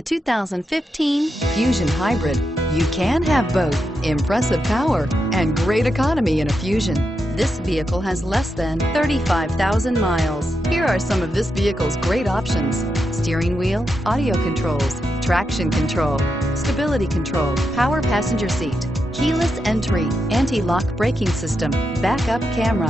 The 2015 Fusion Hybrid. You can have both impressive power and great economy in a Fusion. This vehicle has less than 35,000 miles. Here are some of this vehicle's great options. Steering wheel, audio controls, traction control, stability control, power passenger seat, keyless entry, anti-lock braking system, backup camera,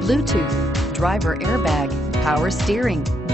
Bluetooth, driver airbag, power steering.